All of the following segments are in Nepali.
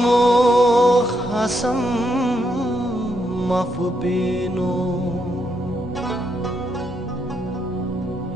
mo hasam mafupino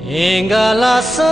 Engalasan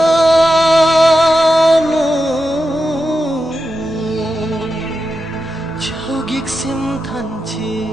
Chao gik sim than chi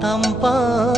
tam pa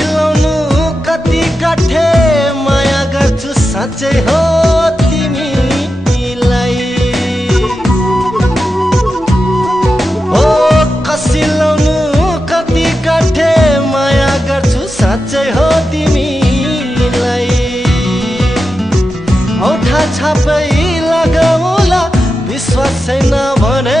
छैन भने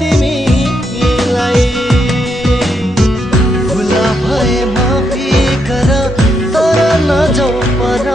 तिमीलाई भुला भएमा कर तर नजाऊ पर।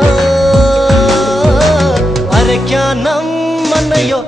अरे क्या नाम मन यो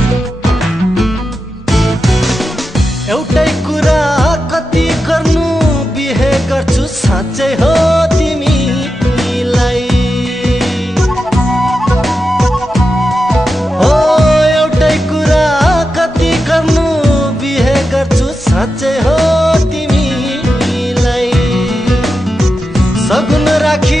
सगुन राखी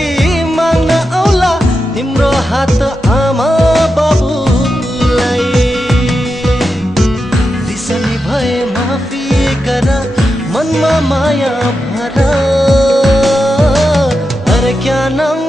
माग्न आउला तिम्रो हात आमा बाबुलाई। रिसनी भए माफी गर मनमा माया भर। अरे क्या नाम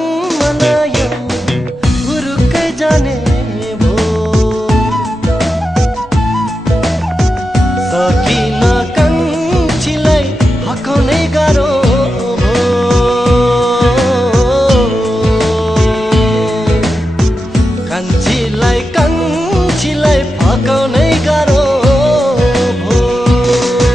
नहीं करो।